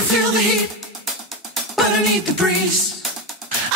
can feel the heat, but I need the breeze.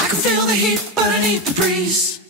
I can feel the heat, but I need the breeze.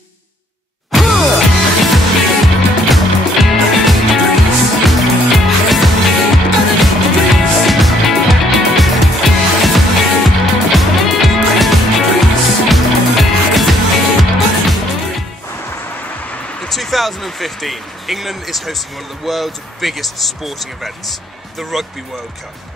In 2015, England is hosting one of the world's biggest sporting events, the Rugby World Cup.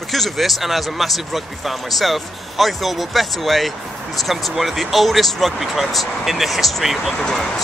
Because of this, and as a massive rugby fan myself, I thought what better way than to come to one of the oldest rugby clubs in the history of the world.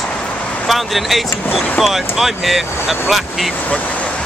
Founded in 1845, I'm here at Blackheath Rugby Club,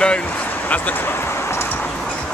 known as the club.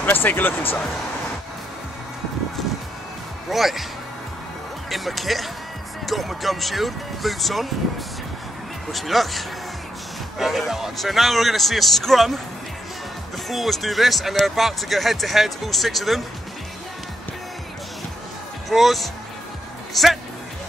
Let's take a look inside. Right, in my kit, got my gum shield, boots on. Wish me luck. So now we're going to see a scrum. The forwards do this, and they're about to go head to head, all six of them. Pause. Set.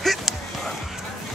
Hit.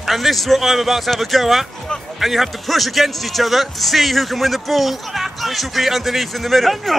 And this is what I'm about to have a go at. And you have to push against each other to see who can win the ball, which will be underneath in the middle. There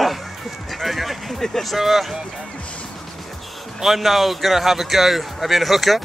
you go. So uh, I'm now going to have a go at being a hooker.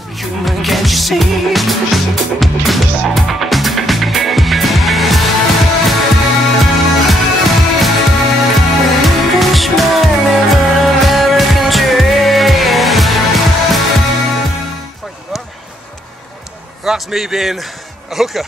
That's me being a hooker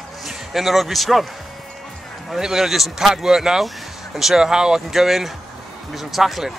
in the rugby scrum. I think we're going to do some pad work now and show how I can go in and do some tackling.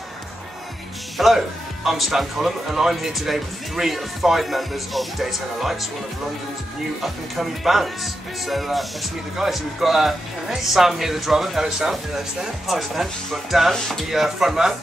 Hello, I'm Stan Colomb and I'm here today with three of five members of Daytona Lights, one of London's new up and coming bands. So uh, let's meet the guys. So we've got uh, Sam here, the drummer. Hello, Sam. Hello, Stan. Hi, Stan. We've got Dan, the uh, front man,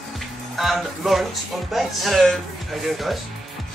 and Lawrence on bass. Hello. How are you doing, guys?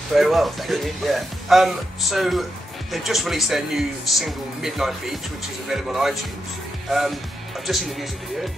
Very well, thank you. Yeah. Um, so they've just released their new single Midnight Beach, which is available on iTunes. Um, I've just seen the music video.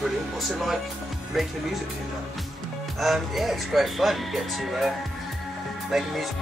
Brilliant. What's it like making a music video now? Um, yeah, it's great fun. You get to uh, make music.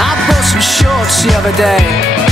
I bought some shorts the other day.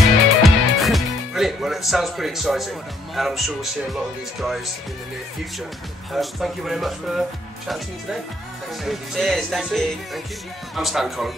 Brilliant. Well, it sounds pretty exciting, and I'm sure we'll see a lot of these guys in the near future. Um, thank you very much for chatting to me today. Thanks. Cheers, thank you. Thank you. I'm Stan Colomb.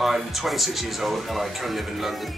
I'm 26 years old and I currently live in London.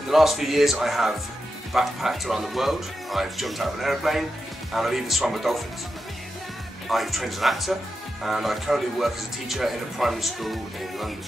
In the last few years I have backpacked around the world, I've jumped out of an aeroplane and I've even swum with dolphins. I've trained as an actor and I currently work as a teacher in a primary school in London.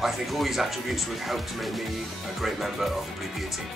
I think all these attributes would help to make me a great member of the Blue Peter team.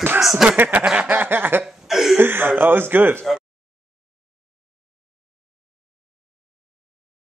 That was good.